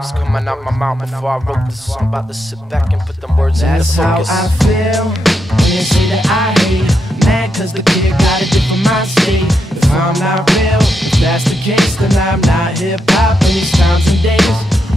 words coming out my mouth before I wrote this. So I'm about to sit back and put them words That's into how focus. I feel when they say that I hate. Mad cause the kid got a different mind state. If I'm not real, if that's the case, then I'm not hip hop in these times and days.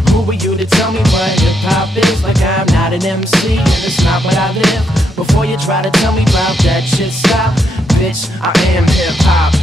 Who are you to tell me what hip hop is? Like I'm not an MC and it's not what I live. Before you try to tell me about that shit, stop. Bitch, I am hip hop.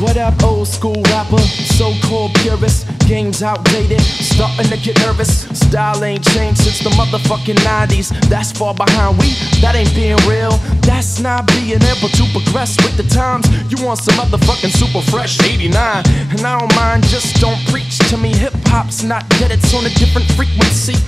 What up, old school rapper? So called purist, game's outdated, starting to get nervous. Style ain't changed since the motherfucking 90s. That's far behind we, that ain't being real. That's not being able to progress with the times. You want some motherfucking super fresh 89. And I don't mind, just don't preach to me. Hip hop's not dead, it's on a different frequency.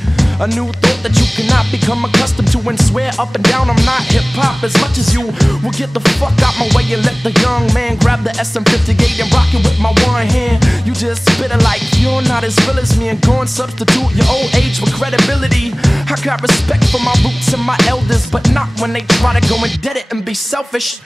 A new thought that you cannot become accustomed to and swear up and down I'm not hip hop as much as you will get the fuck out my way and let the young man grab the SM58 and rock it with my one hand. You just spit it like you're not as real as me and go and substitute your old age for credibility. I got respect for my roots and my elders, but not when they try to go and dead it and be selfish.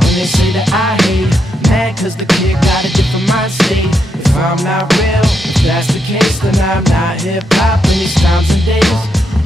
When they say that I hate, mad cause the kid got a different mind state. If I'm not real, if that's the case, then I'm not hip hop in these times and days.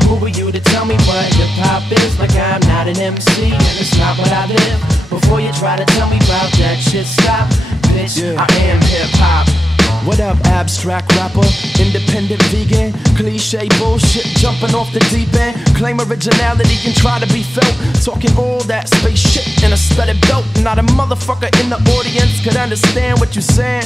Who are you to tell me what hip hop is? Like I'm not an MC and it's not what I live. Before you try to tell me about that shit, stop. Bitch, Yeah. I am hip hop. What up, abstract rapper? Independent vegan, cliche bullshit, jumping off the deep end. Claim originality and try to be felt. Talking all that space shit in a studded belt. Not a motherfucker in the audience could understand what you're saying.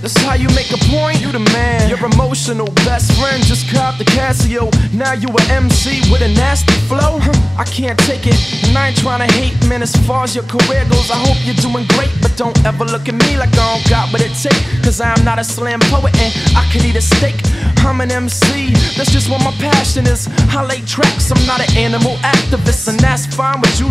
That's how you make a point, you the man. Your emotional best friend just copped the Casio. Now you a MC with a nasty flow. I can't take it, and I ain't trying to hate, man. As far as your career goes, I hope you're doing great. But don't ever look at me like I don't got what it take. Cause I'm not a slam and I could eat a steak. I'm an MC, that's just what my passion is. I lay tracks, I'm not an animal activist. And that's fine with you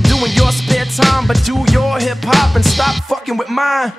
doing your spare time. But do your hip hop and stop fucking with mine.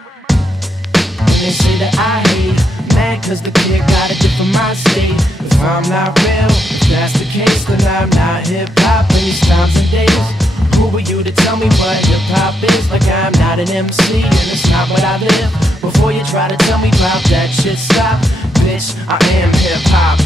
They say that I hate, mad cause the kid got a different mind state. If I'm not real, if that's the case, then I'm not hip hop in these times and days. Who are you to tell me what hip hop is? Like I'm not an MC and it's not what I live. Before you try to tell me about that shit, stop. Bitch, I am hip hop.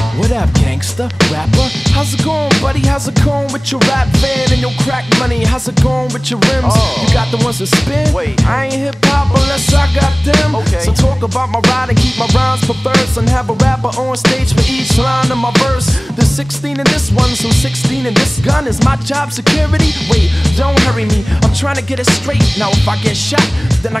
What up, gangsta, rapper? How's it going, buddy? How's it going with your rap van and your crack money? How's it going with your rims? Oh. You got the ones that spin? Wait. I ain't hip hop unless I got them. Okay. So talk about my ride and keep my rhymes perverse and have a rapper on stage for each line of my verse. There's 16 in this one, so 16 in this gun is my job security. Wait, don't hurry me. I'm trying to get it straight. Now if I get shot, then I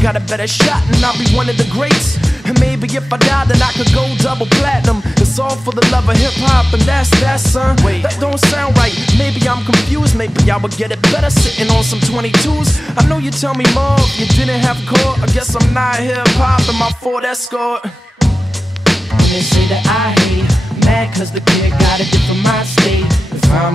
got a better shot and I'll be one of the greats. And maybe if I die, then I could go double platinum. It's all for the love of hip hop, and that's that, son. Wait. that don't sound right. Maybe I'm confused. Maybe I would get it better sitting on some 22s. I know you tell me more. You didn't have court. I guess I'm not hip hop, and my Ford Escort. When they say that I hate, mad cause the kid got a different mind state. If I'm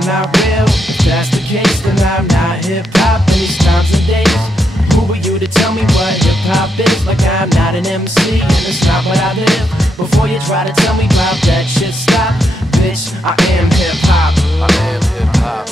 not real, if that's the case, then I'm not hip hop in these times and days. Who are you to tell me what hip hop is? Like I'm not an MC and it's not what I live. Before you try to tell me about that shit, stop. Bitch, I am hip hop. I am hip hop.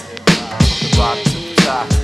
The bottom to the top.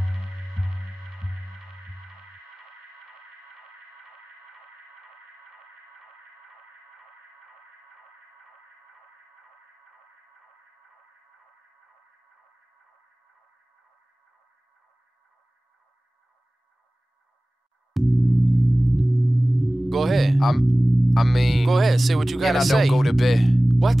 Ahead. Say what you gotta and I say. don't go to bed. What?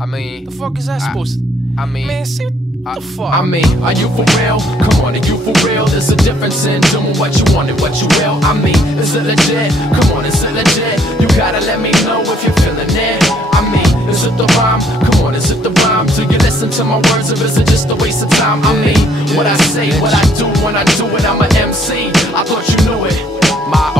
I mean, The fuck is that I- supposed? to... I mean, Man, see what I, the fuck? I mean, are you for real? Come on, are you for real? There's a difference in doing what you want and what you will. I mean, is it legit? Come on, is it legit? You gotta let me know if you're feeling it. I mean, is it the rhyme? Come on, is it the rhyme? Do you listen listen to my words or is it just a waste of time? I mean, what I say, what I do when I do it, I'm a MC. I thought you knew it.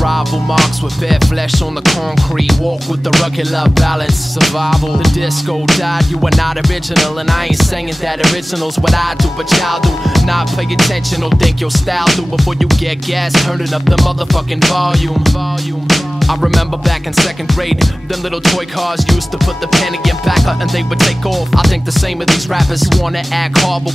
Arrival marks with bare flesh on the concrete. Walk with the love balance, survival. The disco died, you are not original. And I ain't saying that original's what I do, but y'all do. Not pay attention or think your style do before you get gas. Turning up the motherfucking volume. Volume. I remember back in second grade, them little toy cars used to put the penny in backer and they would take off. I think the same of these rappers wanna act hard, but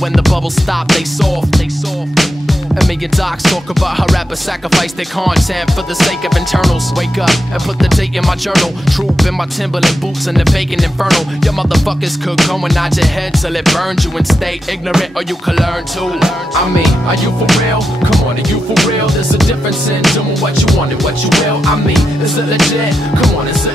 when the bubbles stop, they soft. They soft. And me and docs talk about how rappers sacrifice their content for the sake of internals. Wake up and put the date in my journal. Troop in my Timberland boots and the vacant infernal. Your motherfuckers could go and nod your head till it burns you and stay ignorant or you can learn too. I mean, are you for real? Come on, are you for real? There's a difference in doing what you want and what you will. I mean, is it legit? Come on, is it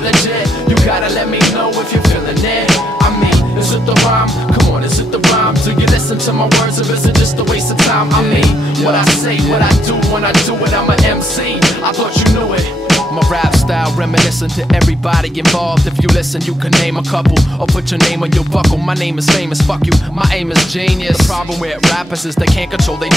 legit? You gotta let me know if you're feeling it. I mean, is it the rhyme? Come on, is it the rhyme? Do you listen to my words or is it just a waste of time? I mean, what I say, what I do when I do it, I'm a MC. I thought you knew it. My rap style reminiscent to everybody involved. If you listen, you can name a couple or put your name on your buckle. My name is famous, fuck you. My aim is genius. The problem with rappers is they can't control their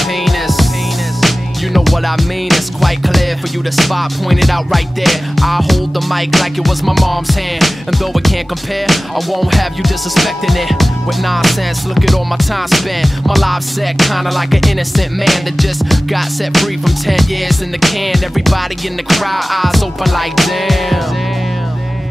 penis. You know what I mean, it's quite clear for you to spot, pointed out right there. I hold the mic like it was my mom's hand. And though it can't compare, I won't have you disrespecting it with nonsense. Look at all my time spent. My life set kinda like an innocent man that just got set free from 10 years in the can. Everybody in the crowd, eyes open like damn.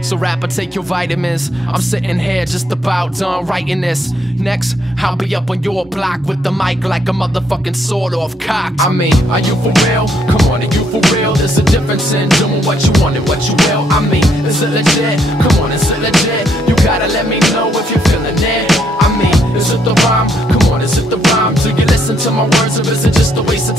So rapper, take your vitamins. I'm sitting here just about done writing this. Next, I'll be up on your block with the mic like a motherfucking sword off cock. I mean, are you for real? Come on, are you for real? There's a difference in doing what you want and what you will. I mean, is it legit? Come on, is it legit? You gotta let me know if you're feeling it. I mean, is it the rhyme? Come on, is it the rhyme? Do you listen to my words or is it just a waste of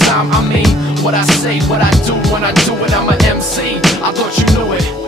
time? I mean, what I say, what I do when I do it, I'm a MC. I thought you knew it.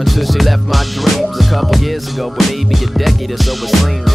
Until she left my dreams a couple years ago, but maybe a decade or so it seems.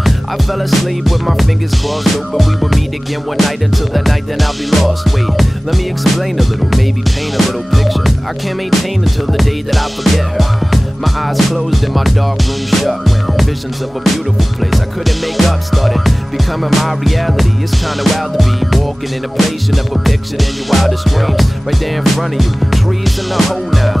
I fell asleep with my fingers crossed, hoping we would meet again one night until that night, then I'll be lost. Wait, let me explain a little, maybe paint a little picture. I can't maintain until the day that I forget her. My eyes closed and my dark room shut when visions of a beautiful place I couldn't make up started becoming my reality. It's kinda wild to be walking in a place you never pictured in your wildest dreams. Right there in front of you, trees in the whole now.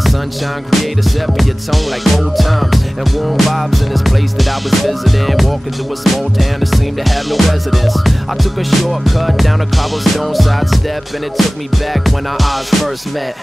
Sunshine create a sepia tone like old times and warm vibes in this place that I was visiting. Walking through a small town that seemed to have no residents. I took a shortcut down a cobblestone side step and it took me back when our eyes first met.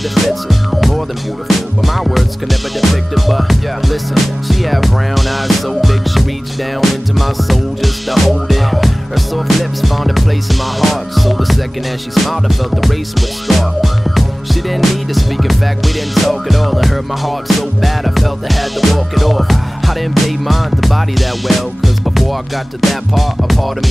Suitable word that fits it. More than beautiful, but my words could never depict it. But yeah, listen, she had brown eyes so big she reached down into my soul just to hold it. Her soft lips found a place in my heart, so the second that she smiled, I felt the race would start. She didn't need to speak, in fact, we didn't talk at all. It hurt my heart so bad, I felt I had to walk it off. I didn't pay mind the body that well, cause before I got to that part, a part of me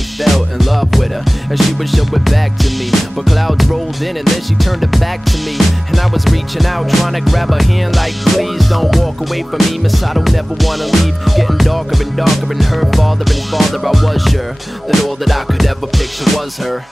fell in love with her. And she would show it back to me. But clouds rolled in and then she turned it back to me. And I was reaching out, trying to grab her hand, like, please don't walk away from me, miss. I don't ever wanna leave. Getting darker and darker, and her father and father, I was sure that all that I could ever picture was her.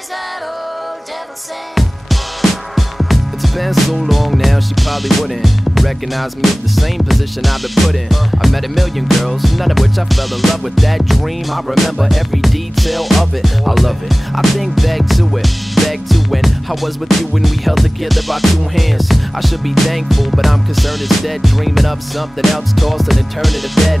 Probably wouldn't recognize me with the same position I've been put in. I met a million girls, none of which I fell in love with. That dream, I remember every detail of it. I love it. I think back to it, back to when I was with you when we held together by two hands. I should be thankful, but I'm concerned instead, dreaming up something else, tossing and turning to bed.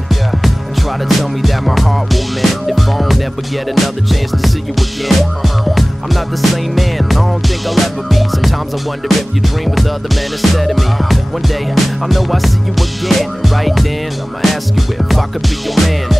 And try to tell me that my heart will mend if I don't ever get another chance to see you again. Uh-huh. I'm not the same man, I don't think I'll ever be. Sometimes I wonder if you dream with other men instead of me. One day, I know I see you again. And right then, I'ma ask you if I could be your man.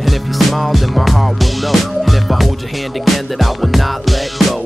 And if you smile, then my heart will know. And if I hold your hand again, that I will not let go.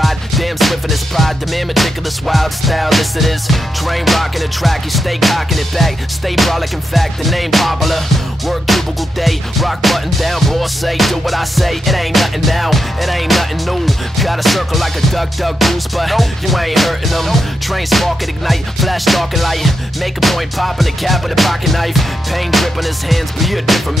Stride, damn swift in his pride. The man meticulous, wild style, this it is. Train rocking the track, you stay cocking it back. Stay brolic, in fact, the name popular. Work cubicle day, rock button down, boss say, do what I say. It ain't nothing now, it ain't nothing new. Got a circle like a duck, duck goose, but you ain't hurting them. Train spark and ignite, flash dark and light. Make a point, popping the cap with a pocket knife. Pain grip on his hands, you're a different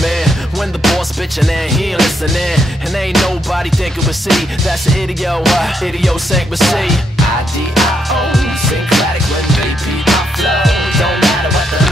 man. When the boss bitchin' and he ain't listening, and ain't nobody thinking but C. That's an idiot, uh, idiosyncrasy. I-D-I-O, syncretic when they beat my flow. Don't matter what the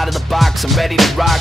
out of the box, I'm ready to rock.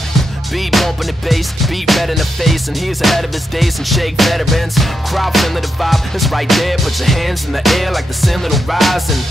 Beat bumping the bass, beat red in the face, and he's ahead of his days and shake veterans. Crowd feeling the vibe, it's right there. Put your hands in the air like the sin little rise and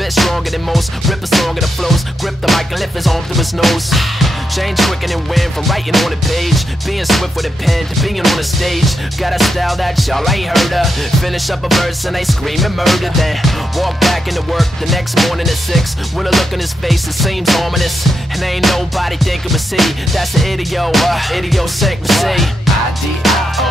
spit stronger than most. Rip a song of the flows, grip the mic and lift his arm through his nose. Change quicker than wind from writing on a page, being swift with a pen to being on a stage. Got a style that y'all ain't heard of. Finish up a verse and they screaming murder, then walk back into work the next morning at six with a look on his face that seems ominous. And ain't nobody thinking but see that's the idiot, uh, idiosyncrasy. I-D-I-O,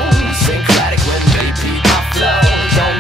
syncretic when they beat my flow. Don't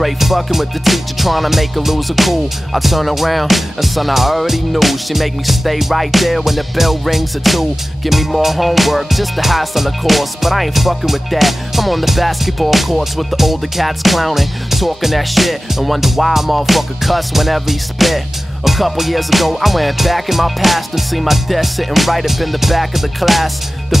straight fucking with the teacher trying to make her lose her cool. I turn around and son, I already knew she make me stay right there when the bell rings at two. Give me more homework just to on the course, but I ain't fucking with that. I'm on the basketball courts with the older cats clowning, talking that shit, and wonder why a motherfucker cuss whenever he spit. A couple years ago, I went back in my past and seen my desk sitting right up in the back of the class. The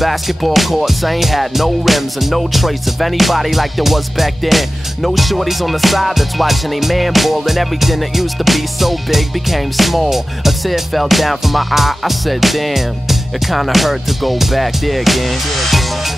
basketball courts ain't had no rims and no trace of anybody like there was back then. No shorties on the side that's watching a man ball, and everything that used to be so big became small. A tear fell down from my eye. I said, damn, it kinda hurt to go back there again.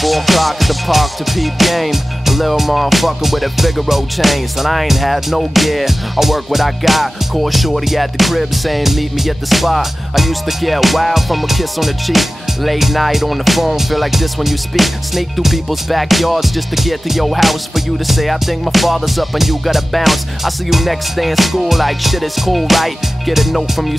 4 o'clock at the park to peep game. A little motherfucker with a Figaro chain, and I ain't had no gear. I work what I got. Call Shorty at the crib saying meet me at the spot. I used to get wild from a kiss on the cheek. Late night on the phone, feel like this when you speak. Sneak through people's backyards just to get to your house for you to say, I think my father's up and you gotta bounce. I see you next day in school, like shit is cool, right? Get a note from you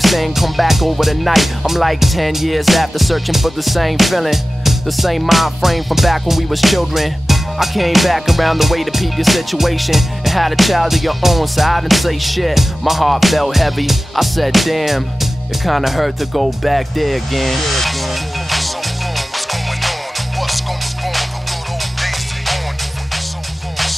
saying, come back over the night. I'm like 10 years after searching for the same feeling. The same mind frame from back when we was children. I came back around the way to peep your situation and had a child of your own, so I didn't say shit. My heart felt heavy. I said, damn, it kinda hurt to go back there again.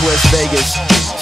Twist Vegas,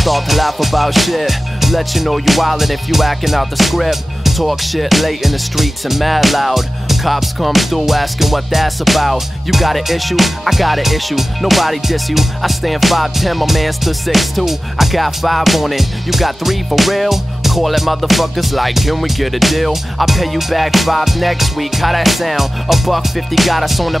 start to laugh about shit. Let you know you wildin' if you acting out the script. Talk shit late in the streets and mad loud. Cops come through asking what that's about. You got an issue? I got an issue. Nobody diss you. I stand 5'10, my man stood 6'2. I got five on it. You got three for real? Call it motherfuckers like, can we get a deal? I'll pay you back five next week. How that sound? A buck fifty got us on the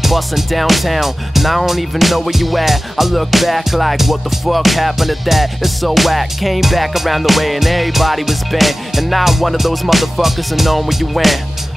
bus in downtown. Now I don't even know where you at. I look back like, what the fuck happened to that? It's so whack. Came back around the way and everybody was bent. And now one of those motherfuckers and knowing where you went.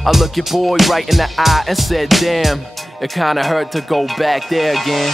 I look your boy right in the eye and said, damn, it kinda hurt to go back there again.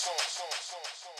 Damn,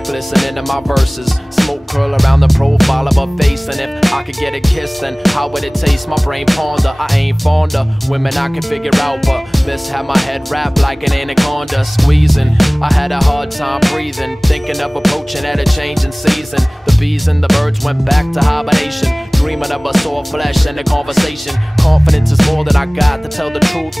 in listening to my verses. Smoke curl around the profile of her face, and if I could get a kiss, then how would it taste? My brain ponder, I ain't fond of women I can figure out, but this had my head wrapped like an anaconda squeezing. I had a hard time breathing, thinking of approaching at a changing season. The bees and the birds went back to hibernation, dreaming of a sore flesh and a conversation. Confidence is more than I got to tell the truth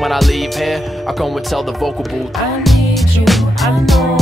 when I leave here. I come and tell the vocal booth. I need you. I know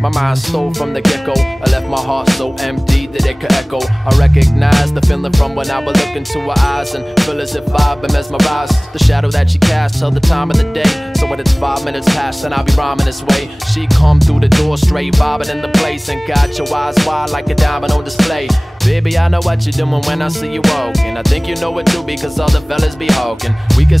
my stole from the get go. I left my heart so empty that it could echo. I recognize the feeling from when I would look into her eyes and feel as if I've been mesmerized. The shadow that she casts till the time of the day. So when it's five minutes past, then I'll be rhyming this way. She come through the door straight, bobbing in the place, and got your eyes wide like a diamond on display. Baby, I know what you're doing when I see you walking. I think you know it too because all the fellas be hawking. We can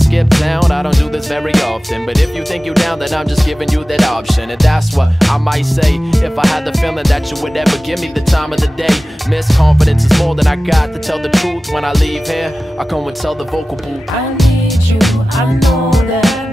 skip town, I don't do this very often. But if you think you down, then I'm just giving you that option. And that's what I might say if I had the feeling that you would ever give me the time of the day. Miss confidence is more than I got to tell the truth. When I leave here, I come and tell the vocal booth. I need you. I know that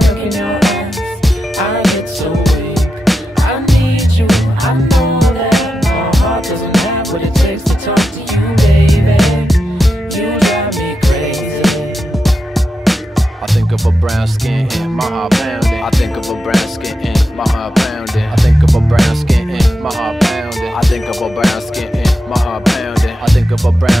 a brown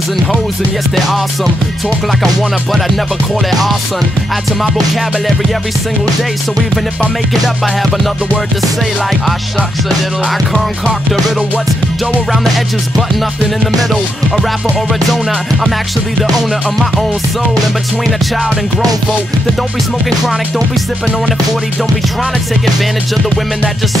bitches and hoes, and yes, they're awesome. Talk like I wanna, but I never call it awesome. Add to my vocabulary every single day, so even if I make it up, I have another word to say, like I shucks a diddle. I concoct a riddle. What's dough around the edges, but nothing in the middle? A rapper or a donut? I'm actually the owner of my own soul. In between a child and grown folk, that don't be smoking chronic, don't be sipping on a 40, don't be trying to take advantage of the women that just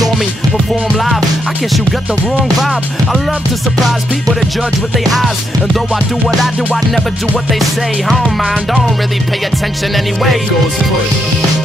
saw me perform live. I guess you got the wrong vibe. I love to surprise people that judge with their eyes. And though I do what I do, I never do what they say. I don't mind, I don't really pay attention anyway. It goes push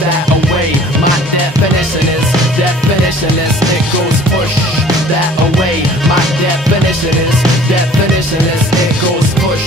that away. My definition is definition is it goes push that away. My definition is definition is it goes push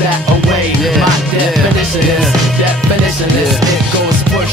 that away. My definition is definition is it goes push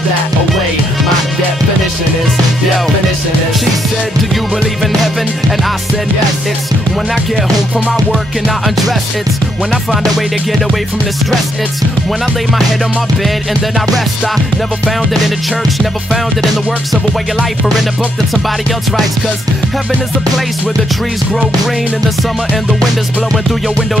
that away. My definition is definition is. She said, Do you believe in heaven? And I said, Yes. It's when I get home from my work and I undress. It's when I find a way to get away from the stress. It's when I lay my head on my bed and then I rest. I never found it in the church, never found it in the works of a way of life or in a book that somebody else writes. Cause heaven is a place where the trees grow green in the summer and the wind is blowing through your window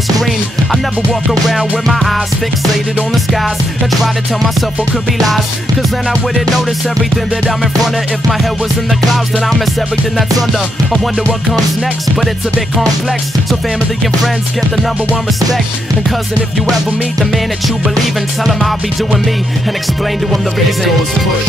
screen. I never walk around with my eyes fixated on the skies and try to tell myself what could be lies. Cause then I wouldn't notice everything that I'm in front of. If my head was in the clouds, then I miss everything that's under. I wonder what comes next, but it's a bit complex. So family and friends get the number one respect. And cousin, if you ever meet the man that you believe in, tell him I'll be doing me and explain to him the reason. It goes push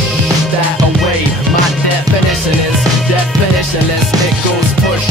that away. My definition is definitionless. It goes push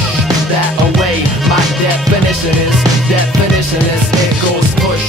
that away. My definition is definitionless. It goes push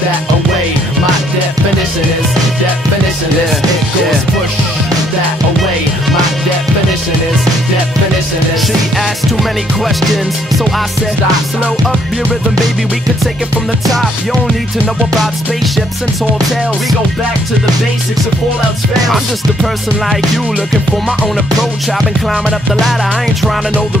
that away. My definition is definitionless. it goes push that away. My definition is, definition is. She asked too many questions, so I said, Stop. Slow up your rhythm, baby, we could take it from the top. You don't need to know about spaceships and tall tales. We go back to the basics if all else fails. I'm just a person like you, looking for my own approach. I've been climbing up the ladder, I ain't trying to know the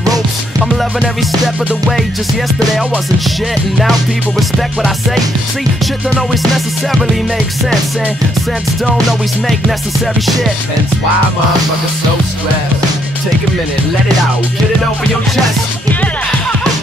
ropes. I'm loving every step of the way. Just yesterday I wasn't shit, and now people respect what I say. See, shit don't always necessarily make sense, and sense don't always make necessary shit. Hence why am I motherfuckers so stressed. Take a minute, let it out, get it over your chest.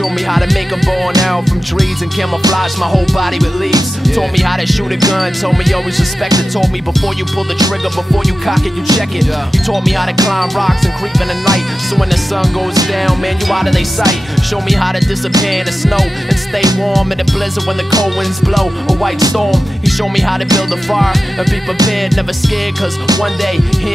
showed me how to make a bow and arrow from trees and camouflage my whole body with leaves. Told me how to shoot a gun, told me always respect it. Told me before you pull the trigger, before you cock it, you check it. He taught me how to climb rocks and creep in the night. So when the sun goes down, man, you out of their sight. Show me how to disappear in the snow and stay warm in the blizzard when the cold winds blow. A white storm. He showed me how to build a fire and be prepared, never scared, cause one day he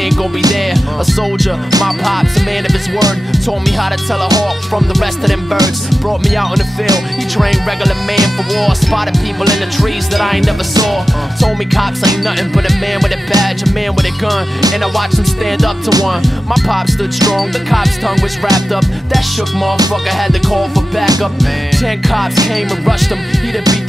ain't gonna be there. A soldier, my pops, a man of his word. Told me how to tell a hawk from the rest of them birds. Brought me out in the field. He trained regular man for war. Spotted people in the trees that I ain't never saw. Told me cops ain't nothing but a man with a badge, a man with a gun. And I watched him stand up to one. My pop stood strong, the cop's tongue was wrapped up. That shook motherfucker had to call for backup. Ten cops came and rushed him. He'd have beat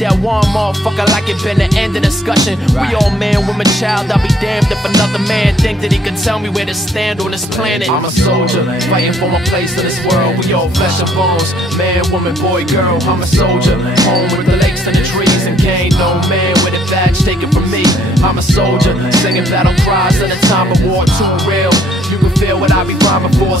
that one motherfucker like it been the end of discussion. We all man, woman, child. I'll be damned if another man think that he could tell me where to stand on this planet. I'm a soldier, fighting for my place in this world. We all flesh and bones, man, woman, boy, girl. I'm a soldier, home with the lakes and the trees, and can't no man with a badge taken from me. I'm a soldier, singing battle cries at a time of war, too real. You can feel what I be rhyming for a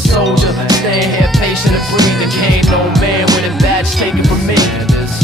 soldier. Staying here patient and breathing, can't no man with a badge taken from me.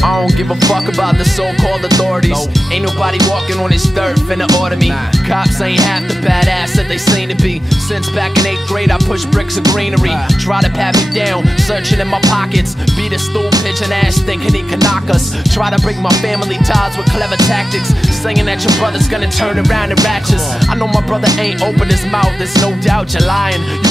I don't give a fuck about the so-called authorities. Ain't nobody walking on this dirt finna order me. Cops ain't half the badass that they seem to be. Since back in eighth grade, I pushed bricks of greenery. Try to pat me down, searching in my pockets. Beat a stool pitching ass, thinking he can knock us. Try to break my family ties with clever tactics. Saying that your brother's gonna turn around and ratchet. I know my brother ain't open his mouth, there's no doubt you're lying. You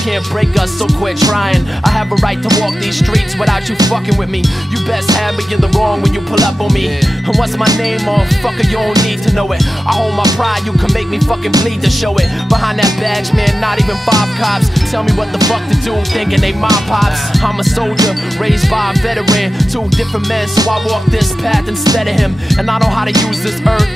can't break us, so quit trying. I have a right to walk these streets without you fucking with me. You best have me in the wrong when you pull up on me. And what's my name, motherfucker? You don't need to know it. I hold my pride, you can make me fucking bleed to show it. Behind that badge, man, not even five cops. Tell me what the fuck to do, thinking they my pops. I'm a soldier, raised by a veteran. Two different men, so I walk this path instead of him. And I know how to use this earth.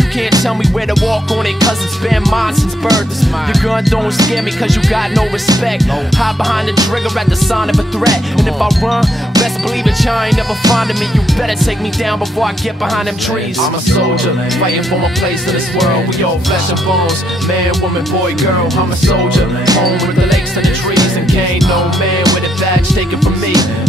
You can't tell me where to walk on it, cause it's been mine since birth. Your gun don't scare me, cause you got no respect. Hide behind the trigger at the sign of a threat. And if I run, best believe it, you ain't never finding me. You better take me down before I get behind them trees. I'm a soldier, fighting for my place in this world. We all flesh and bones, man, woman, boy, girl. I'm a soldier, home with the lakes and the trees, and can't no man with a badge taken from me.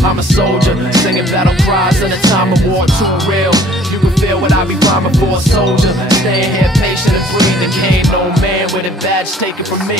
I'm a soldier, singing battle cries in a time of war, too real. You feel what I be rhyming for a soldier. Staying here patient and breathing, can't no man with a badge taken from me.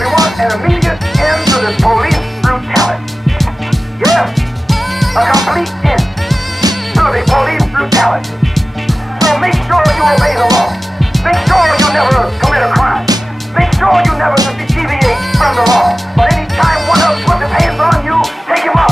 We want an immediate end to this police brutality. Yes, a complete end to the police brutality. So make sure you obey the law. Make sure you never commit a crime. Make sure you never deviate from the law. But anytime one of us puts his hands on you, take him off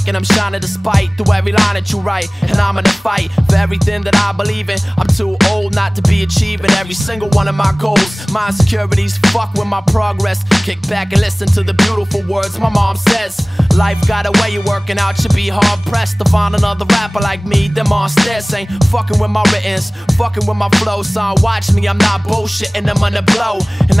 and I'm shining despite through every line that you write. And I'm in a fight for everything that I believe in. I'm too old not to be achieving every single one of my goals. My insecurities fuck with my progress. Kick back and listen to the beautiful words my mom says. Life got a way of working out, should be hard pressed to find another rapper like me. Them on stairs ain't fucking with my writtens, fucking with my flow. Son, watch me, I'm not bullshitting, I'm gonna blow. And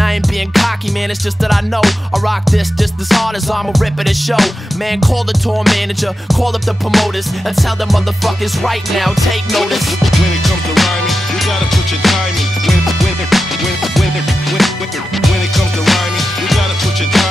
I ain't being cocky, man, it's just that I know I rock this just as hard as I'ma rip it a show. Man, call the tour manager, call up the promoters, and tell them motherfuckers right now, take notice. When it comes to rhyming, you gotta put your time in. When when when when when when when it comes to rhyming, you gotta put your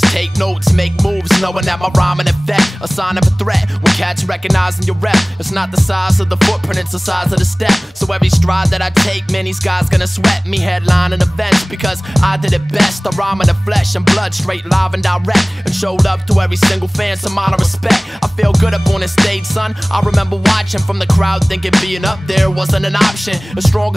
Take notes, make moves, knowing that my rhyming effect a sign of a threat. When cats recognizing your rep, it's not the size of the footprint, it's the size of the step. So every stride that I take, man, these guys gonna sweat me headlining events because I did it best. I rhyme in the flesh and blood, straight live and direct, and showed up to every single fan, some honor respect. I feel good up on the stage, son. I remember watching from the crowd, thinking being up there wasn't an option. As strong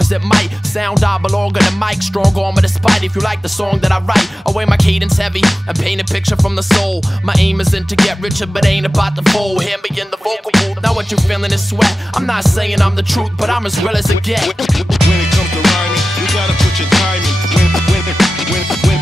as it might sound, I belong on the mic, strong arm despite. If you like the song that I write, I weigh my cadence heavy and paint a picture from the soul. My aim isn't to get richer, but ain't about to fold. Hear me in the vocal booth. Now what you feeling is sweat. I'm not saying I'm the truth, but I'm as real as it get. When it comes to rhyming, you gotta put your time in. When when when when when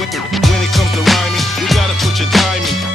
when when it comes to rhyming, you gotta put your time in.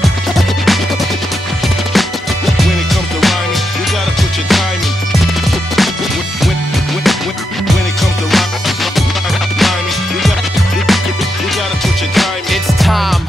Time.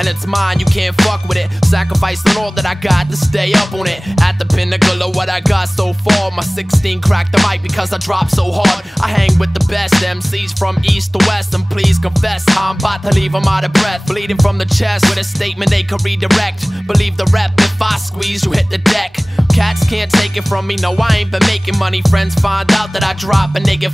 And it's mine, you can't fuck with it. Sacrificing all that I got to stay up on it. At the pinnacle of what I got so far. My 16 cracked the mic because I dropped so hard. I hang with the best MCs from east to west. And please confess, I'm about to leave them out of breath. Bleeding from the chest with a statement they could redirect. Believe the rep, if I squeeze, you hit the deck. Cats can't take it from me, no, I ain't been making money. Friends find out that I drop and they get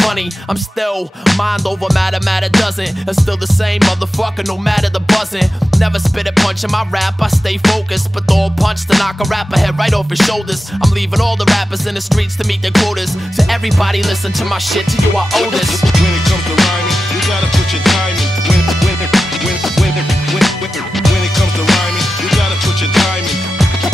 funny. I'm still mind over matter, matter doesn't. I'm still the same motherfucker, no matter the buzzing. Never spit a punch in my rap, I stay focused. But throw a punch to knock a rapper head right off his shoulders. I'm leaving all the rappers in the streets to meet their quotas. To everybody, listen to my shit, to you I owe this. When it comes to rhyming, you gotta put your time in. When when when when when when when it comes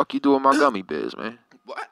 fuck you do with my gummy bears, man? What?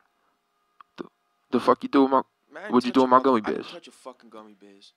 The the fuck you do with my? Man, I What'd you touch do with my your- gummy I bears? touch your fucking gummy bears.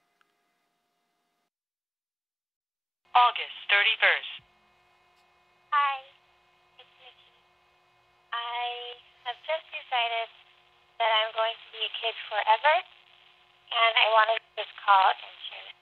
August 31st. Hi, it's Nikki. I have just decided that I'm going to be a kid forever, and I wanted to just call and share this.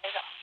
That is all.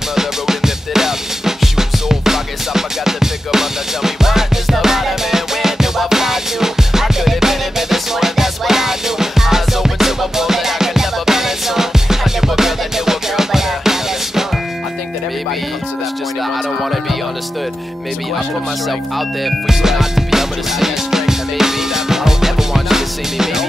To the bottom road and lifted up. Shoes off, pockets up, I got to pick up. Tell me what is the bottom and where do I fly to? I could have been in bed this morning, that's what I do. Eyes open to a world that I can never balance on. I knew a girl that knew a girl, but I never score. I think that everybody Maybe comes to that just point I don't want to be understood. Maybe I put myself strength. out there for you not to be able to see. And maybe I don't ever want you to see me. Maybe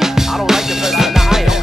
I don't like the person that I am.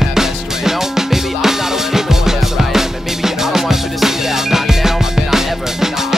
You know, maybe I'm not okay with want you to see that. Not now, ever, not ever, anytime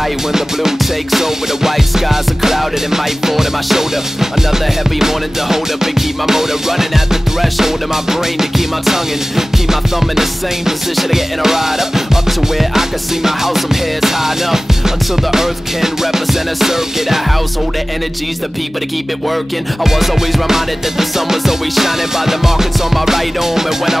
him tonight when the blue takes over. The white skies are clouded and might fall to my shoulder. Another heavy morning to hold up and keep my motor running at the threshold of my brain to keep my tongue in. Keep my thumb in the same position of getting a ride up. Up to where I can see my house from heads high enough. Until the earth can represent a circuit. A household of energies, the people to keep it working. I was always reminded that the sun was always shining by the markets on my right arm. And when I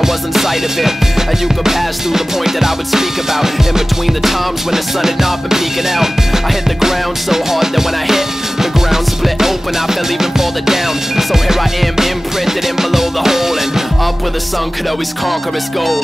was inside of it, and you could pass through the point that I would speak about. In between the times when the sun had not been peeking out. I hit the ground so hard that when I hit, the ground split open. I fell even further down. So here I am, imprinted in below the hole. And up where the sun could always conquer its goal.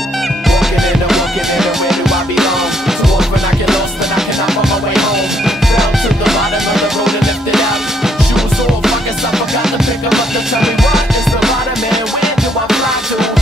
Walking in and walking in and where do I belong? Too often I get lost and I cannot find my way home. Down to the bottom of the road and lifted out. Shoes off, I guess I forgot to pick 'em up to tell me what is the bottom and where do I fly to?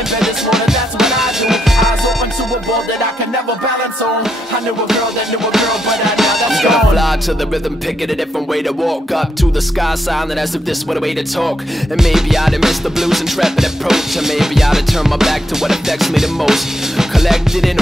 I could have been in bed this morning, that's what I do. Eyes open to a ball that I can never balance on. I knew a girl that knew a girl, but I now that's gone. Gonna fly to the rhythm, picking a different way to walk up to the sky, silent as if this were the way to talk. And maybe I'd have missed the blues and intrepid approach, or maybe I'd have turned my back to what affects me the most. Collected it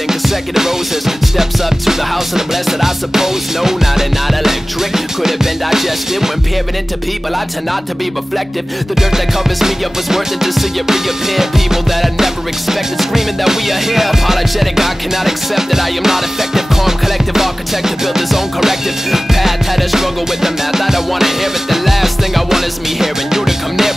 in consecutive roses. Steps up to the house of the blessed, I suppose. No, not and not electric. Could have been digested when peering into people. I tend not to be reflective. The dirt that covers me up was worth it to see it reappear. People that I never expected screaming that we are here. Apologetic, I cannot accept that I am not effective. Calm, collective architect to build his own corrective path. Had a struggle with the math. I don't wanna hear it. The last thing I want is me hearing you to come near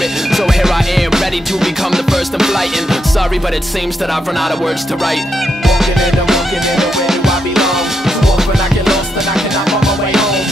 it. So here I am, ready to become the first in flight. And sorry, but it seems that I've run out of words to write. Walking in and walking in, and where do I belong? Too often I get lost and I cannot find my way home.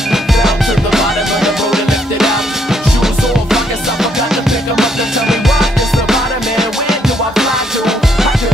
To the bottom of the road and out. Shoes off, I guess I forgot to pick 'em up tell me what is the bottom and where do I fly to? I could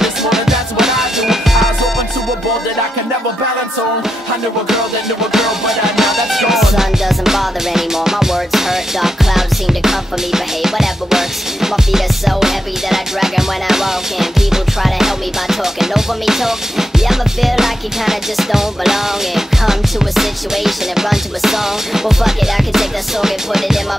this that's what I do. Eyes open to a ball that I can never balance on. I knew a girl knew a girl, but I, now that's The gone. sun doesn't bother anymore. My words hurt. Dark clouds seem to me, but hey, whatever works. My feet are so heavy that I drag 'em when I walk in. People try to me by talking over me talk. You ever feel like you kinda just don't belong and come to a situation and run to a song? Well, fuck it, I can take that song and put it in my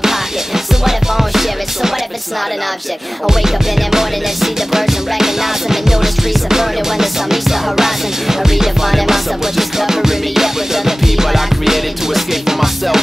pocket. So what if I don't share it? So what if it's not an object? I wake up in the morning and see the birds and recognize them and notice trees are burning when the sun meets the horizon. I redefining myself, which is covering me up with other people I created to escape from myself.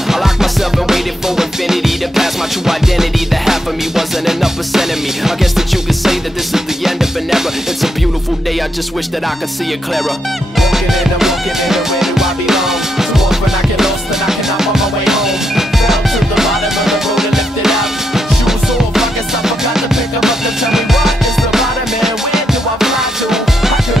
I locked myself and waited for infinity to pass my true identity. The half of me wasn't enough percent of me. I guess that you could say that this is the end of an era. It's a beautiful day, I just wish that I could see it clearer. Walking in and walking in, and where do I belong? Too often I get lost and I cannot find my way home. Down to the bottom of the road and lifted out. Shoes off, I guess I forgot to pick 'em up to tell me what is the bottom and where do I fly to? I could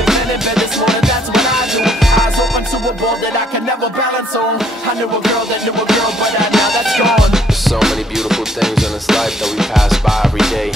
have been in bed this morning, that's what I do. Eyes open to a ball that I can never balance on. I knew a girl that knew a girl, but I, now that's gone. So many beautiful things in this life that we pass by every day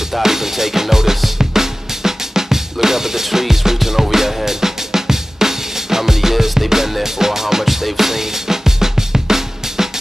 without even taking notice. Look up at the trees reaching over your head. How many years they've been there for, how much they've seen.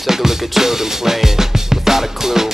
Take a look at children playing without a clue.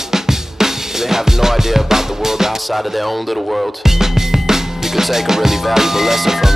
They have no idea about the world outside of their own little world. You could take a really valuable lesson from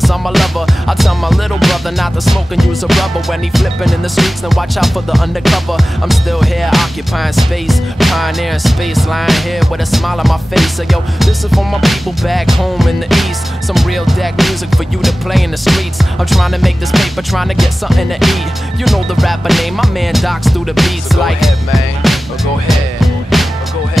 watch out for the undercover. I'm still here, occupying space, pioneering space, lying here with a smile on my face. So, yo, this is for my people back home in the east. Some real deck music for you to play in the streets. I'm trying to make this paper, trying to get something to eat. You know the rapper name, my man Docs through the beats So like. ahead, man. Oh, go ahead. Oh, go ahead,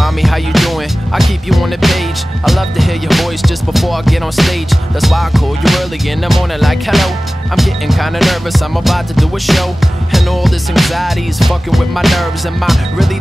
Mommy, how you doing? I keep you on the page. I love to hear your voice just before I get on stage. That's why I call you early in the morning, like hello. I'm getting kinda nervous, I'm about to do a show. And all this anxiety is fucking with my nerves. Am I really?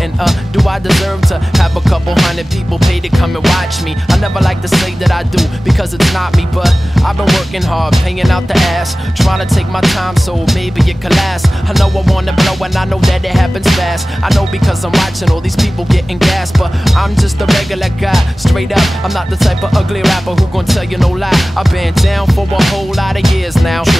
And uh, do I deserve to have a couple hundred people pay to come and watch me? I never like to say that I do because it's not me, but I've been working hard, paying out the ass, trying to take my time so maybe it could last. I know I wanna blow and I know that it happens fast. I know because I'm watching all these people getting gas, but I'm just a regular guy, straight up. I'm not the type of ugly rapper who gon' tell you no lie. I've been down for a whole lot of years now.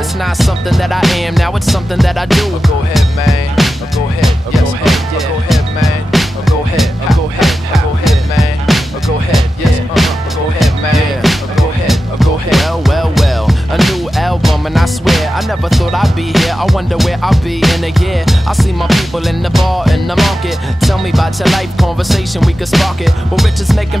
It's not something that I am now, it's something that I do. Oh, go ahead, man. Oh, go ahead. Oh, Yes, go ahead. uh, Oh, yeah. go ahead, man. Oh, go ahead. Oh, go ahead. Oh, go ahead, man. Oh, go ahead. Yes. Uh, oh, go ahead, man. Oh, go ahead. Oh, go ahead. Well, well, well, a new album, and I swear I never thought I'd be here. I wonder where I'll be in a year. I see my people in the bar, in the market. Tell me about your life, conversation, we could spark it. Well, Rich is making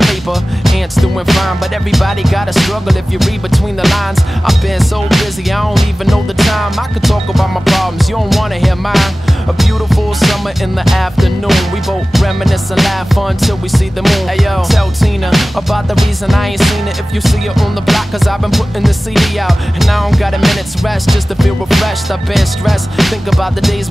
paper, ants doing fine, but everybody gotta struggle if you read between the lines. I've been so busy, I don't even know the time. I could talk about my problems, you don't wanna hear mine. A beautiful summer in the afternoon, we both reminisce and laugh until we see the moon. Hey yo, tell Tina about the reason I ain't seen it. If you see it on the block, cause I've been putting the CD out. And I don't got a minute's rest just to feel refreshed. I've been stressed, think about the days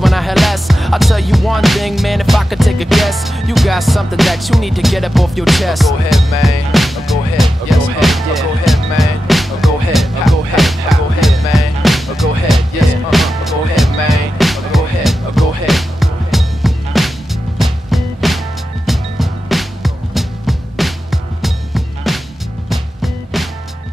when I had less. I'll tell you one thing, man, if I could take a guess, you got something that you need to get up off your chest. Go ahead, man. Go ahead. Yes, go ahead.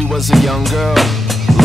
She was a young girl,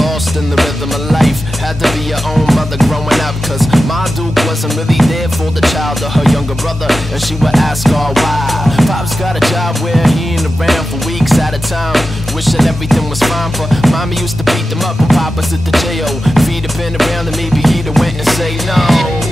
lost in the rhythm of life. Had to be her own mother growing up, cause my Duke wasn't really there for the child of her younger brother. And she would ask her why. Pop's got a job where he ain't around for weeks at a time. Wishing everything was fine, but mommy used to beat them up And Papa's at the jail. Feet up in around and maybe he'd have went and say no.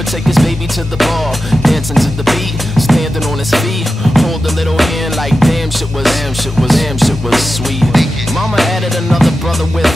Would take his baby to the bar, dancing to the beat, standing on his feet, hold a little hand like damn shit was, damn shit was, damn shit was sweet. Mama added another brother with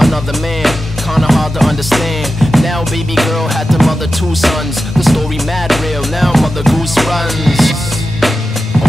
another man, kinda hard to understand. Now baby girl had to mother two sons. The story mad real. Now mother goose runs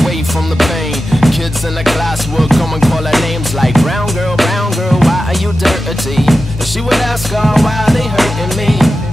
away from the pain. Kids in the class would come and call her names like brown girl, brown girl, why are you dirty? And she would ask her why they hurting me.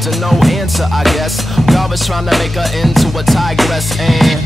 To no answer, I guess. God was trying to make her into a tigress and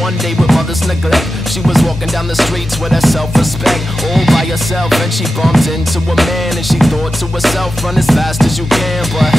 one day with mother's neglect. She was walking down the streets with her self-respect, all by herself, and she bumped into a man, and she thought to herself, run as fast as you can, but.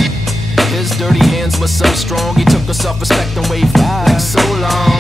His dirty hands were so strong, he took her self-respect and waved like so long.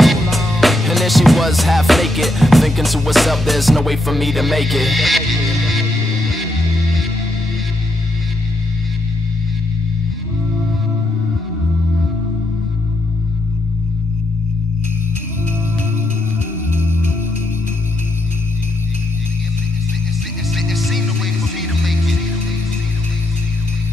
And there she was, half naked, thinking to herself, there's no way for me to make it.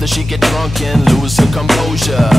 Her she get drunk and lose her composure.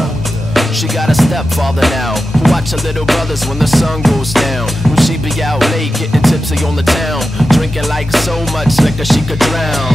She got a stepfather now, who watch her little brothers when the sun goes down. Who she be out late, getting tipsy on the town, drinking like so much liquor she could drown.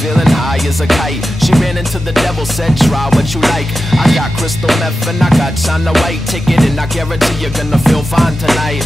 Feeling high as a kite. She ran into the devil, said, Try what you like. I got crystal meth and I got China White. Take it and I guarantee you're gonna feel fine tonight.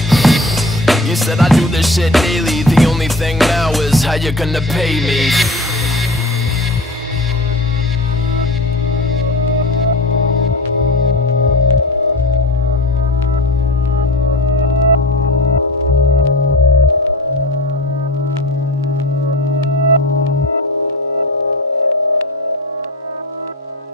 You said I do this shit daily. The only thing now is how you're gonna pay me.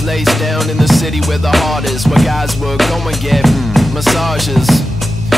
Place down in the city where the heart is, where guys would go and get massages.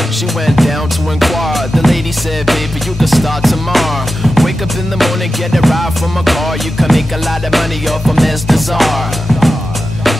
She went down to inquire. The lady said, Baby, you can start tomorrow. Wake up in the morning, get a ride from a car. You can make a lot of money off a Ms. Desire.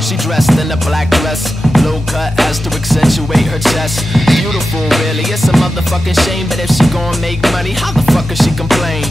She dressed in a black dress, low cut to accentuate her chest. Beautiful, really. It's a motherfucking shame, but if she gon' make money, how the fuck could she complain?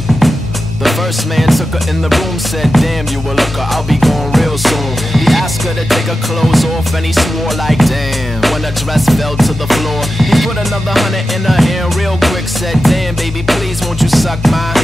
The first man took her in the room, said, Damn, you a looker, I'll be going real soon. He asked her to take her clothes off, and he swore like, Damn, when her dress fell to the floor. He put another hundred in her hand real quick, said, Damn, baby, please won't you suck my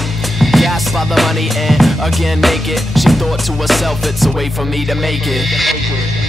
gas by the money and again naked. She thought to herself, it's a way for me to make it.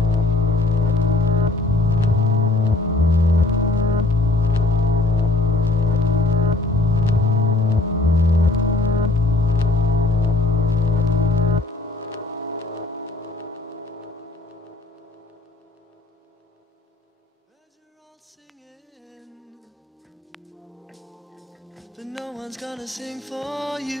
One's gonna sing for you.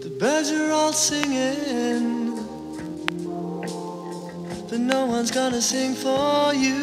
The birds are all singing. But no one's gonna sing for you.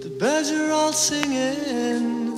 The birds are all singing.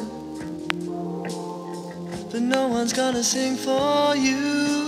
But no one's gonna sing for you.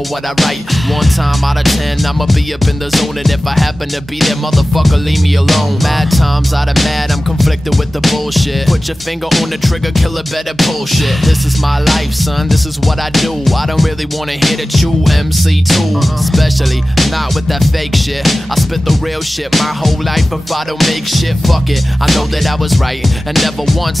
What I write. One time out of ten, I'ma be up in the zone, and if I happen to be there, motherfucker, leave me alone. Mad times out of mad, I'm conflicted with the bullshit. Put your finger on the trigger, killer better bullshit. This is my life, son, this is what I do. I don't really wanna hear that you MC too, uh-huh. especially not with that fake shit. I spit the real shit my whole life. If I don't make shit, fuck it. I know that I was right, and never once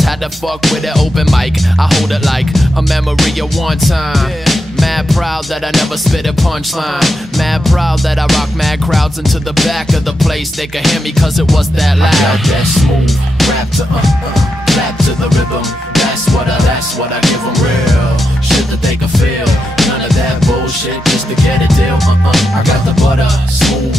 had to fuck with an open mic. I hold it like a memory of one time. Mad proud that I never spit a punchline. Mad proud that I rock mad crowds into the back of the place. They could hear me cause it was that loud. I got that smooth rap to uh uh, clap to the rhythm. That's what I, that's what I give 'em real. Shit that they can feel. None of that bullshit just to get a deal. Uh uh. I got the butter, smooth,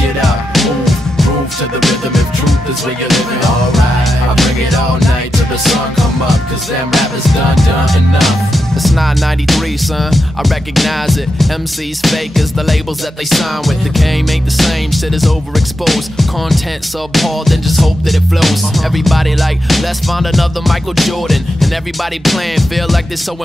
get out, move. Groove to the rhythm if truth is where you're living. Alright, I bring it all night till the sun come up, cause them rappers done done enough. It's 993, son. I recognize it. MC's fake as the labels that they sign with. The game ain't the same, shit is overexposed. Content subpar, then just hope that it flows. Uh-huh. Everybody like, let's find another Michael Jordan. And everybody playing feel like they're so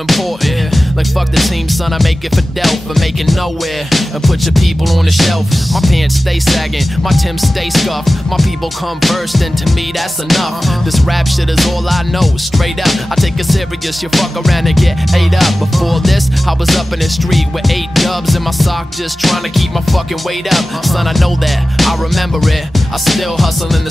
important. Like, fuck the team, son. I make it for Delph, but making nowhere. And put your people on the shelf. My pants stay sagging, my Tim's stay scuffed. My people come first, and to me, that's enough. This rap shit is all I know, straight up. I take it serious, you fuck around and get ate up. Before this, I was up in the street with eight dubs in my sock, just trying to keep my fucking weight up. Son, I know that, I remember it. I still hustle in the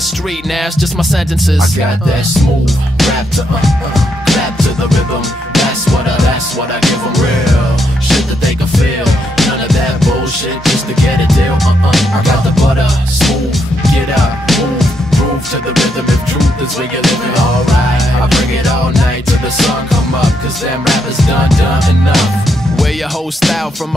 street, now it's just my sentences. I got that smooth rap to uh uh, clap to the rhythm. That's what I, that's what I give 'em real shit that they can feel. None of that bullshit just to get a deal. Uh uh, I got the butter, smooth, get up, move, groove to the rhythm. If truth is where you're living, alright. I bring it all night till the sun come up, cause them rappers done done enough. Where your whole style from,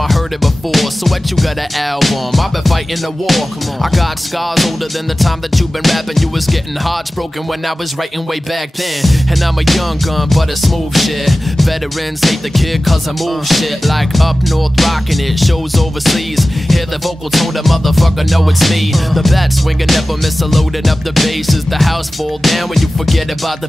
I heard it before. So what you got an album? I've been fighting the war. Come on. I got scars older than the time that you been rapping. You was getting hearts broken when I was writing way back then. And I'm a young gun, but it's smooth shit. Veterans hate the kid cause I move uh. shit. Like up north rocking it, shows overseas. Hear the vocal tone, the motherfucker know it's me. Uh. The bat swinger never miss a loading up the bases. The house fall down when you forget about the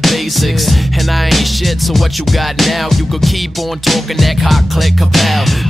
basics. And I ain't shit, so what you got now? You could keep on talking that hot click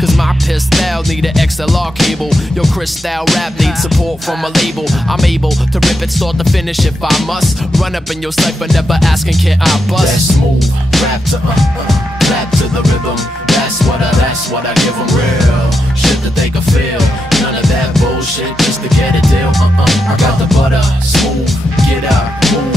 Cause my pistol need an XLR cable. Your crystal rap needs support from a label. I'm able to rip it start to finish if I must. Run up in your cipher, never asking can I bust. smooth rap to uh uh, clap to the rhythm. That's what I, that's what I give 'em real shit that they can feel. None of that bullshit just to get a deal. Uh uh, I got the butter, smooth, get up, move,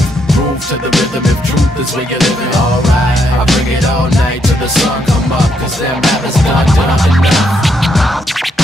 groove to the rhythm. If truth is where you're living, alright. I bring it all night till the sun come up, cause them rappers done done enough.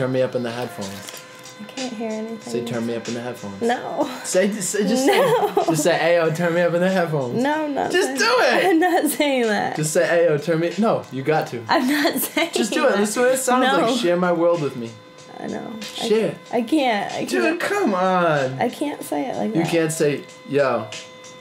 Turn me up in the headphones. I can't hear anything. Say turn me up in the headphones. No. Say just say just No. say just say ayo turn me up in the headphones. No, I'm. Just do it! I'm not saying that. Just say ayo turn me. No, you got to. I'm not saying. Just do it. that. That's what it sounds no. like. Share my world with me. I know. I Share. I can't. I can't. Dude, come on. I can't say it like You that. You can't say yo.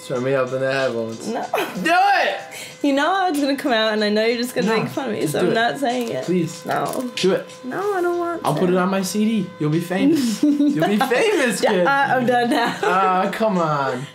Turn me up in the headphones. No. Do it. You know how it's gonna come out, and I know you're just gonna No, make fun of me, so I'm it. not saying it. Please. No. Do it. No, I don't want. To. I'll to. put it on my CD. You'll be famous. You'll be famous, kid. Uh, I'm done now. Ah, come on.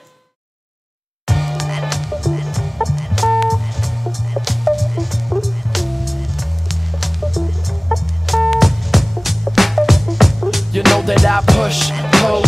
You know that I push,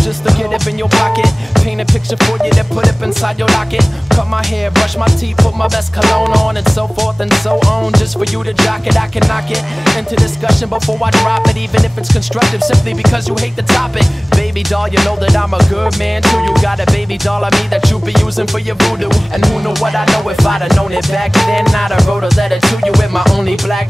just to get up in your pocket. Paint a picture for you, then put it inside your locket. Cut my hair, brush my teeth, put my best cologne on, and so forth and so on. Just for you to jock it, I can knock it into discussion before I drop it, even if it's constructive, simply because you hate the topic. Baby doll, you know that I'm a good man too. You got a baby doll of me that you be using for your voodoo. And who knew what I know if I'd have known it back then? I'd have wrote a letter to you with my only black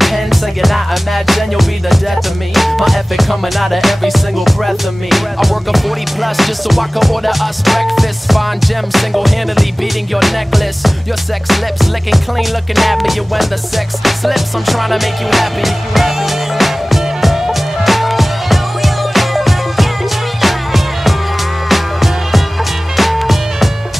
pen, saying I imagine you'll be the death of me. My effort coming out of every single breath of me. I work a 40 plus just so I can order us breakfast. fine gem single-handedly beating your necklace. Your sex lips licking clean, looking at me. When the sex slips, I'm trying to make you happy.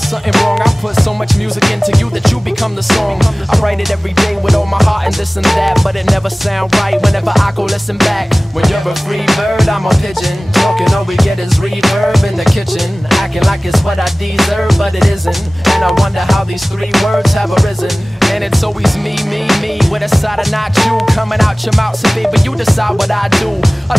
Doing something wrong. I put so much music into you that you become the song. I write it every day with all my heart and this and that, but it never sound right whenever I go listen back. When you're a free bird, I'm a pigeon. Talking, all we get is reverb in the kitchen. Acting like it's what I deserve, but it isn't. And I wonder how these three words have arisen. And it's always me, me, me, with a side of not you coming out your mouth. So baby, you decide what I do. I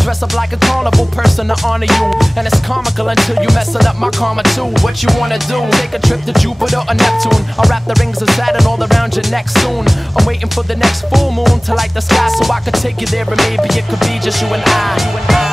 dress up like a carnival person to honor you, and it's comical until you messing up my karma too. What you wanna do? Take a trip to Jupiter or Neptune. I'll wrap the rings of Saturn all around your neck soon. I'm waiting for the next full moon to light the sky so I could take you there, and maybe it could be just you and I. You and I.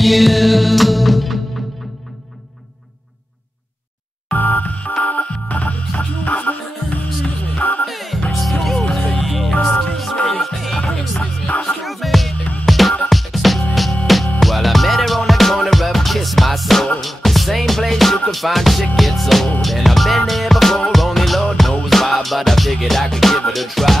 find shit gets old. And I've been there before, only Lord knows why. But I figured I could give it a try.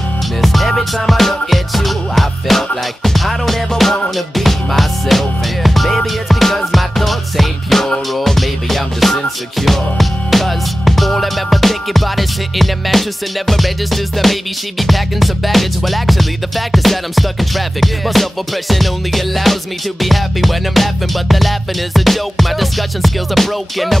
Miss, every time I look at you, I felt like I don't ever wanna be myself. And maybe it's because my thoughts ain't pure, or maybe I'm just insecure. Cause all I'm ever thinking about is hitting the mattress and never registers that maybe she be packing some baggage. Well, actually, the fact is that I'm stuck in traffic. My self oppression only allows me to be happy when I'm laughing, but the laughing is a joke. My oh. discussion skills are broken. I'm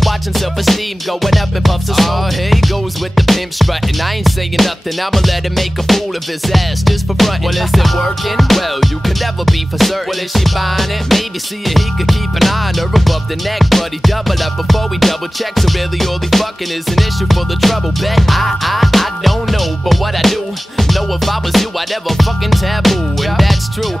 watching self esteem going up in puffs of smoke. Oh, hey, goes with the pimp strutting. I ain't saying nothing. I'ma let him make a fool of his ass just for fronting. Well, is it working? Well, you can never be for certain. Well, is she buying it? Maybe see if he could keep an eye on her above the neck, but he double up before we double check. So really, all he fucking is an issue for the trouble. Bet I, I, I don't know, but what I do know if I was you, I'd ever fucking taboo, and that's true.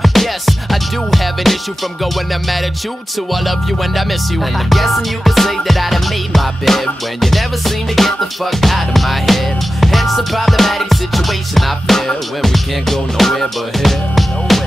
Yes, I do have an issue from going I'm mad at you to I love you and I miss you. And I'm guessing you could say that I done made my bed when you never seem to get the fuck out of my head. Hence the problematic situation I feel when we can't go nowhere but here.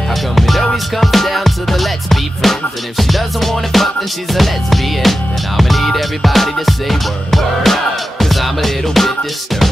How come it always comes down to the let's be friends? And if she doesn't wanna fuck, then she's a lesbian. And I'ma need everybody to say word, word up. Cause I'm a little bit disturbed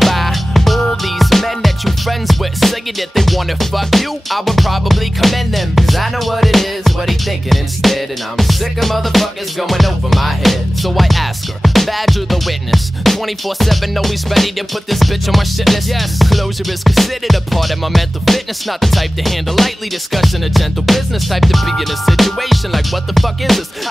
by all these men that you friends with saying that they wanna fuck you. I would probably commend them. Cause I know what it is, what he thinking instead. And I'm sick of motherfuckers going over my head. So I ask her, Badger the witness. 24 7, always ready to put this bitch on my shit list. Yes, closure is considered a part of my mental fitness. Not the type to handle lightly discussion, a gentle business type to be in a situation like, what the fuck is this?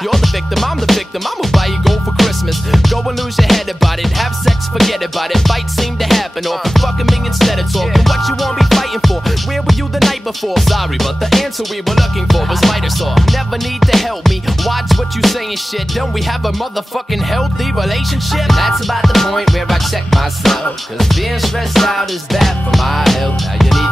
You're the victim, I'm the victim. I'ma buy you gold for Christmas. Go and lose your head about it. Have sex, forget about it. Fights seem to happen. Or you fucking me instead of talking, what you want me fighting for? Where were you the night before? Sorry, but the answer we were looking for was lighter saw. Never need to help me. Watch what you saying, shit. Don't we have a motherfucking healthy relationship? That's about the point where I check myself. Cause being stressed out is bad for my health. Now you need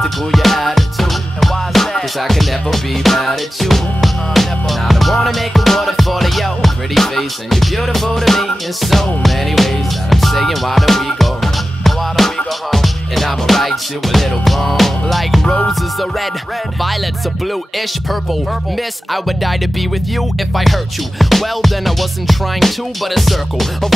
to cool your attitude. And why's that? Cause I can never be mad at you. And I don't wanna wanna make a waterfall of your pretty face, and you're beautiful to me in so many ways. That I'm saying, why don't we go home? Why don't we go home? And I'ma write you a little poem. Like roses are red, violets are bluish purple. Miss, I would die to be with you if I hurt you. Well, then I wasn't trying to, but a circle of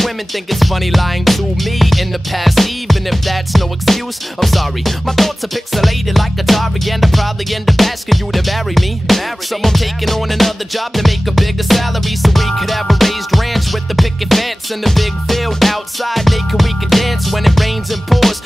women think it's funny lying to me in the past, even if that's no excuse. I'm sorry, my thoughts are pixelated like Atari, and I probably end up asking you to marry me. So I'm taking on another job to make a bigger salary so we could have a raised ranch with the picket fence and the big field outside. Naked we can dance when it rains and pours,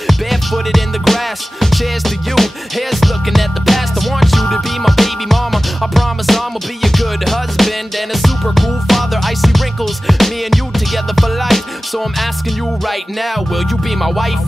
barefooted in the grass. Cheers to you. Here's looking at the past. I want you to be my baby mama. I promise I'ma be a good husband and a super cool father. I see wrinkles, me and you together for life. So I'm asking you right now, will you be my wife?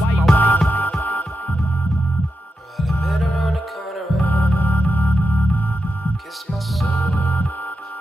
My soul.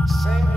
Same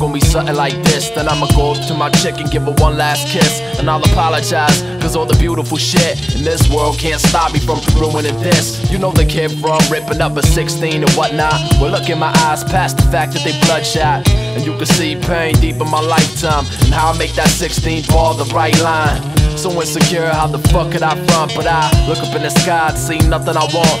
last rhyme something like this. Then I'ma go up to my chick and give her one last kiss, and I'll apologize, cause all the beautiful shit in this world can't stop me from ruining this. You know the kid from ripping up a 16 and whatnot. Well, look in my eyes past the fact that they bloodshot. And you can see pain deep in my lifetime And how I make that 16 ball the right line so insecure, how the fuck could I front? But I look up in the sky, see nothing I want.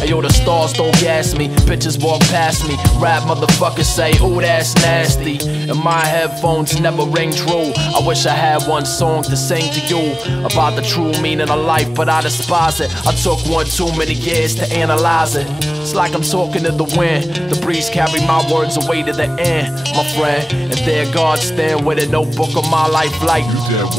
And yo, the stars don't gas me, bitches walk past me. Rap motherfuckers say, ooh, that's nasty. And my headphones never ring true. I wish I had one song to sing to you about the true meaning of life, but I despise it. I took one too many years to analyze it. It's like I'm talking to the wind. The breeze carry my words away to the end, my friend. And there God stand with a notebook of my life like You did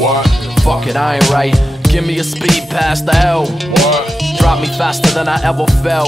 what? Fuck it, I ain't right. Give me a speed past the hell. Drop me faster than I ever fell.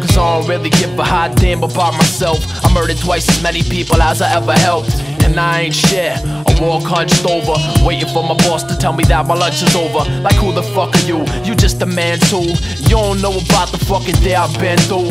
Cause I don't really give a hot damn about myself. I murdered twice as many people as I ever helped. And I ain't shit. I walk hunched over, waiting for my boss to tell me that my lunch is over. Like, who the fuck are you? You just a man too. You don't know about the fucking day I've been through.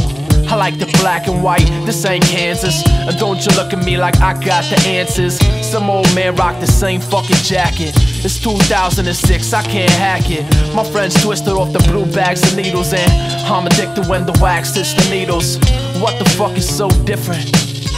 I like the black and white, this ain't Kansas. And don't you look at me like I got the answers. Some old man rock the same fucking jacket. It's 2006, I can't hack it. My friends twisted off the blue bags of needles, and I'm addicted when the wax hits the needles. What the fuck is so different?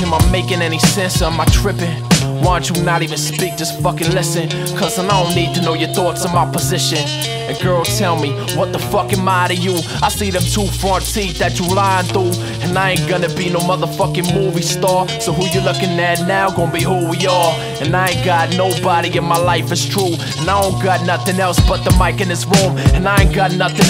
Am I making any sense? Am I tripping? Why don't you not even speak, just fucking listen? Cause I don't need to know your thoughts on my position. And girl, tell me, what the fuck am I to you? I see them two front teeth that you lying through. And I ain't gonna be no motherfucking movie star. So who you looking at now gonna be who we are. And I ain't got nobody in my life, it's true. And I don't got nothing else but the mic in this room. And I ain't got nothing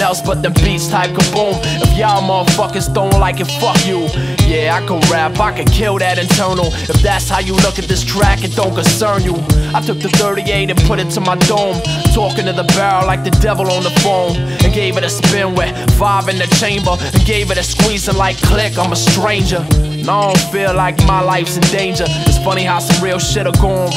else but them beats type kaboom. If y'all motherfuckers don't like it, fuck you. Yeah, I can rap, I can kill that internal. If that's how you look at this track, it don't concern you. I took the 38 and put it to my dome. Talking to the barrel like the devil on the phone. And gave it a spin with five in the chamber. And gave it a squeeze and like click, I'm a stranger. And I don't feel like my life's in danger. It's funny how some real shit'll go on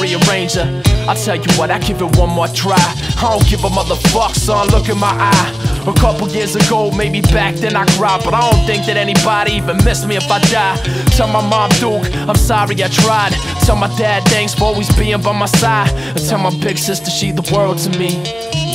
rearrange her. I tell you what, I give it one more try. I don't give a motherfuck, son. Look in my eye. A couple years ago, maybe back then I cried, but I don't think that anybody even missed me if I die. Tell my mom, Duke, I'm sorry I tried. Tell my dad, thanks for always being by my side. And tell my big sister she the world to me.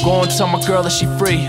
Go and tell my girl that she free.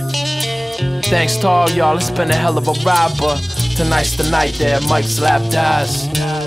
Thanks to all y'all, it's been a hell of a ride, but tonight's the night that Mike Slap dies.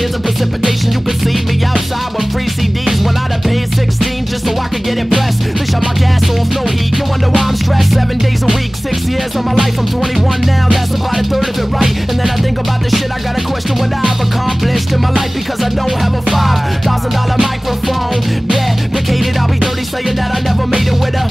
90% chance of precipitation. You can see me outside with free CDs when I'd have paid 16 just so I could get it pressed. They shut my gas off no heat. You wonder why I'm stressed. seven days a week, six years of my life. I'm 21 now, that's about a third of it, right? And then I think about the shit I gotta question what I've accomplished in my life because I don't have a five thousand dollar microphone. Dedicated, I'll be 30 saying that I never made it with a